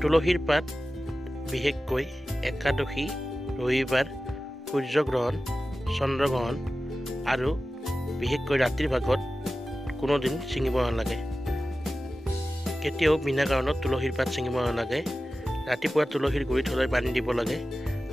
তুলসীৰ পাত বিশেষকৈ একাদশী ৰবিবাৰ সূৰ্যগ্ৰহণ চন্দ্ৰগ্ৰহণ আৰু বিশেষকৈ ৰাতিৰ ভাগত কোনোদিন ছিঙিব নালাগে। কেতিয়াও বিনা কাৰণত তুলসীৰ পাত ছিঙিব নালাগে। ৰাতিপুৱা তুলসীৰ গুৰিত সদায় পানী দিব লাগে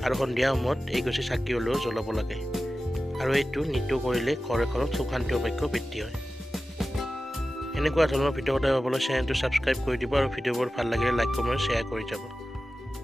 আৰু সন্ধিয়া সময়ত এই গছি চাকি হ'লেও জ্বলাব লাগে। আৰু এইটো নিতৌ কৰিলে ঘৰ এখনত সুখ শান্তি সৌভাগ্য বৃদ্ধি হয়। এনেকুৱা ধৰণৰ ভিডিঅ' সদায় পাবলৈ চেনেলটো ছাবস্ক্ৰাইব কৰি দিব আৰু ভিডিঅ'বোৰ ভাল লাগিলে লাইক কমেণ্ট শ্বেয়াৰ কৰি যাব।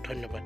ধন্যবাদ।